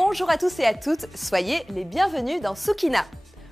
Bonjour à tous et à toutes, soyez les bienvenus dans Sukina.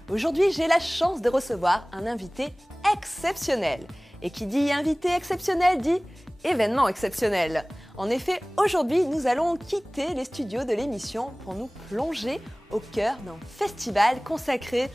Aujourd'hui, j'ai la chance de recevoir un invité exceptionnel. Et qui dit invité exceptionnel dit événement exceptionnel. En effet, aujourd'hui, nous allons quitter les studios de l'émission pour nous plonger au cœur d'un festival consacré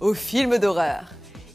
aux films d'horreur.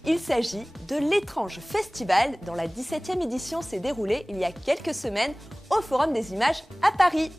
Il s'agit de l'étrange festival dont la 17e édition s'est déroulée il y a quelques semaines au Forum des images à Paris.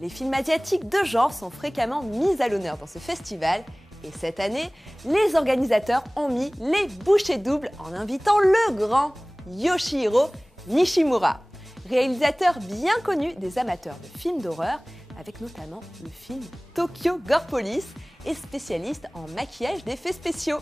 Les films asiatiques de genre sont fréquemment mis à l'honneur dans ce festival et cette année, les organisateurs ont mis les bouchées doubles en invitant le grand Yoshihiro Nishimura, réalisateur bien connu des amateurs de films d'horreur, avec notamment le film Tokyo Gore Police et spécialiste en maquillage d'effets spéciaux.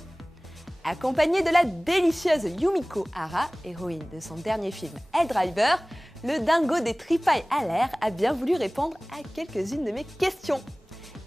Accompagné de la délicieuse Yumiko Hara, héroïne de son dernier film Driver, le dingo des tripailles à l'air a bien voulu répondre à quelques-unes de mes questions.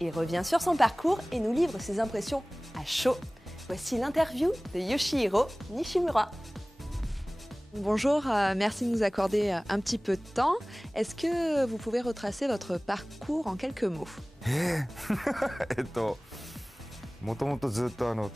Il revient sur son parcours et nous livre ses impressions à chaud. Voici l'interview de Yoshihiro Nishimura. Bonjour, euh, merci de nous accorder euh, un petit peu de temps. Est-ce que vous pouvez retracer votre parcours en quelques mots?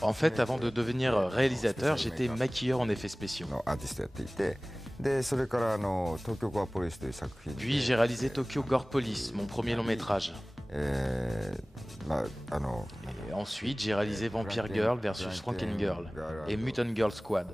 En fait, avant de devenir réalisateur, j'étais maquilleur en effets spéciaux. Puis j'ai réalisé Tokyo Gore Police, mon premier long métrage. Et ensuite, j'ai réalisé Vampire Girl versus Franken Girl et Mutant Girl Squad.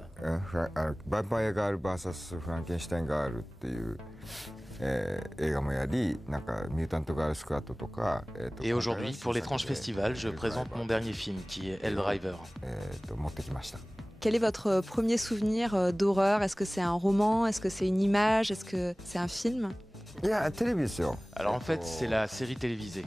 Et aujourd'hui, pour l'étrange festival, je présente mon dernier film qui est Driver. Quel est votre premier souvenir d'horreur? Est-ce que c'est un roman? Est-ce que c'est une image? Est-ce que c'est un film? Alors en fait, c'est la série télévisée.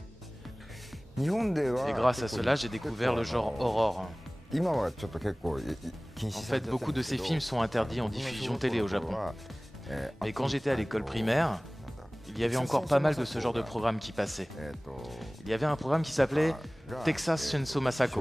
Et grâce à cela, j'ai découvert le genre horror. En fait, beaucoup de ces films sont interdits en diffusion télé au Japon. Mais quand j'étais à l'école primaire, il y avait encore pas mal de ce genre de programmes qui passaient. Il y avait un programme qui s'appelait Texas Chainsaw Massacre.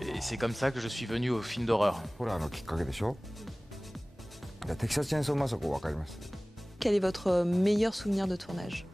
Et c'est comme ça que je suis venu au film d'horreur. Quel est votre meilleur souvenir de tournage?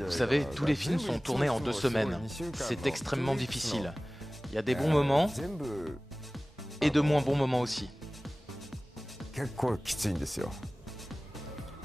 Vous savez, tous les films sont tournés en deux semaines. C'est extrêmement difficile. Il y a des bons moments et de moins bons moments aussi.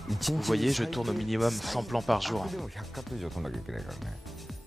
Vous voyez, je tourne au minimum 100 plans par jour.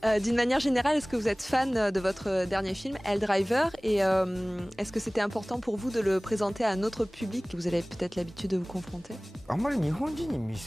Euh, d'une manière générale, est-ce que vous êtes fan de votre dernier film, El Driver Et euh, est-ce que c'était important pour vous de le présenter à un autre public que vous avez peut-être l'habitude de vous confronter?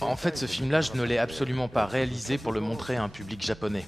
En fait, ce film-là, je ne l'ai absolument pas réalisé pour le montrer à un public japonais.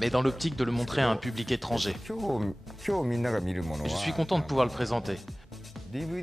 Mais dans l'optique de le montrer à un public étranger. Je suis content de pouvoir le présenter.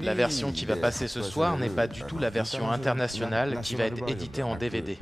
La version qui va passer ce soir n'est pas du tout la version internationale qui va être éditée en DVD.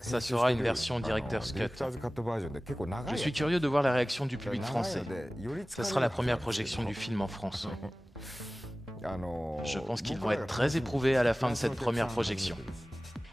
Ça sera une version Director's Cut. Je suis curieux de voir la réaction du public français. Ce sera la première projection du film en France. Je pense qu'ils vont être très éprouvés à la fin de cette première projection.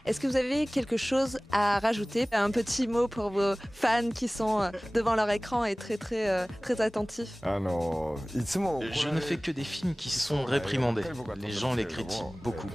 Est-ce que vous avez quelque chose à rajouter Un petit mot pour vos fans qui sont euh, devant leur écran et très très euh, très attentifs? Je ne fais que des films qui sont réprimandés. Les gens les critiquent beaucoup.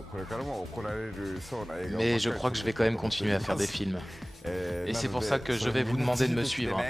Mais je crois que je vais quand même continuer à faire des films. Et c'est pour ça que je vais vous demander de me suivre.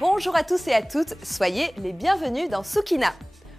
Bonjour à tous et à toutes, soyez les bienvenus dans Sukina.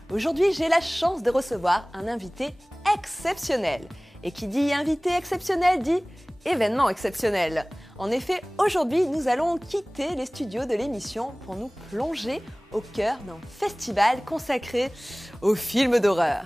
Aujourd'hui, j'ai la chance de recevoir un invité exceptionnel. Et qui dit invité exceptionnel dit événement exceptionnel. En effet, aujourd'hui, nous allons quitter les studios de l'émission pour nous plonger au cœur d'un festival consacré aux films d'horreur.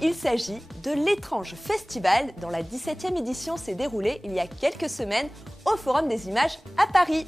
Il s'agit de l'étrange festival dont la 17e édition s'est déroulée il y a quelques semaines au Forum des images à Paris.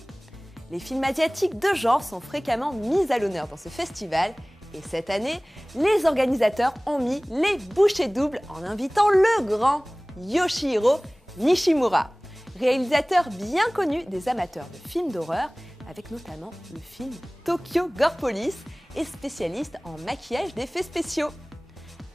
Les films asiatiques de genre sont fréquemment mis à l'honneur dans ce festival et cette année, les organisateurs ont mis les bouchées doubles en invitant le grand Yoshihiro Nishimura, réalisateur bien connu des amateurs de films d'horreur, avec notamment le film Tokyo Gore Police et spécialiste en maquillage d'effets spéciaux.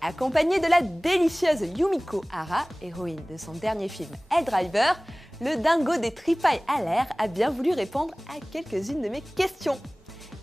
Accompagné de la délicieuse Yumiko Hara, héroïne de son dernier film Driver, le dingo des tripailles à l'air a bien voulu répondre à quelques-unes de mes questions.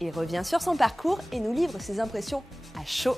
Il revient sur son parcours et nous livre ses impressions à chaud.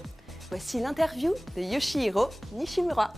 Voici l'interview de Yoshihiro Nishimura.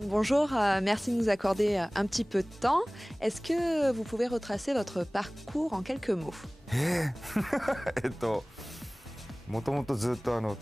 Bonjour, euh, merci de nous accorder euh, un petit peu de temps. Est-ce que vous pouvez retracer votre parcours en quelques mots?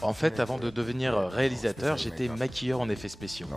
En fait, avant de devenir réalisateur, j'étais maquilleur en effets spéciaux.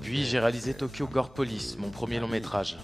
Puis j'ai réalisé Tokyo Gore Police, mon premier long métrage?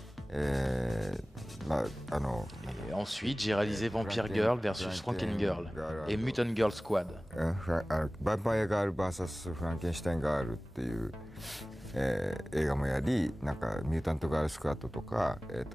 Et ensuite, j'ai réalisé Vampire Girl versus Franken Girl et Mutant Girl Squad.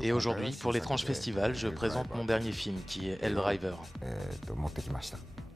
Et aujourd'hui, pour l'étrange festival, je présente mon dernier film qui est Driver.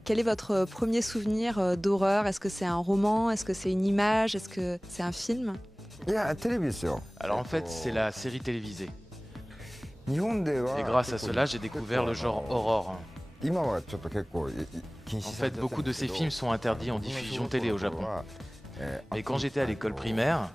Quel est votre premier souvenir euh, d'horreur? Est-ce que c'est un roman? Est-ce que c'est une image? Est-ce que c'est un film? Alors en fait, c'est la série télévisée. Et grâce à cela, j'ai découvert le genre horror. En fait, beaucoup de ces films sont interdits en diffusion télé au Japon. Mais quand j'étais à l'école primaire,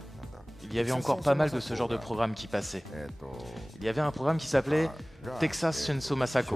il y avait encore pas mal de ce genre de programmes qui passaient. Il y avait un programme qui s'appelait Texas Chainsaw Massacre.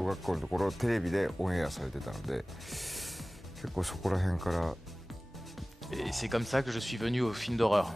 Et c'est comme ça que je suis venu au film d'horreur.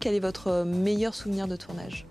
Quel est votre meilleur souvenir de tournage?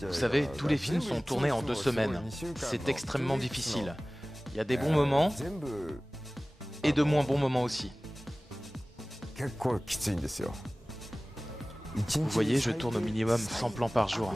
Vous savez, tous les films sont tournés en deux semaines. C'est extrêmement difficile. Il y a des bons moments et de moins bons moments aussi. Vous voyez, je tourne au minimum 100 plans par jour.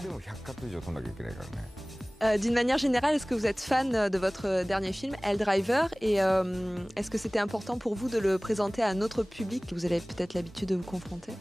Euh, d'une manière générale, est-ce que vous êtes fan euh, de votre dernier film, Elle Driver Et euh, est-ce que c'était important pour vous de le présenter à un autre public que vous avez peut-être l'habitude de vous confronter?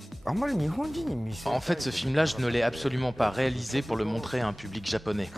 En fait, ce film-là, je ne l'ai absolument pas réalisé pour le montrer à un public japonais.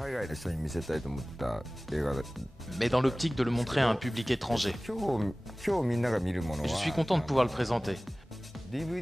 Mais dans l'optique de le montrer à un public étranger. je suis content de pouvoir le présenter.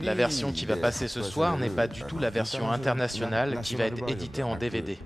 La version qui va passer ce soir n'est pas du tout la version internationale qui va être éditée en DVD.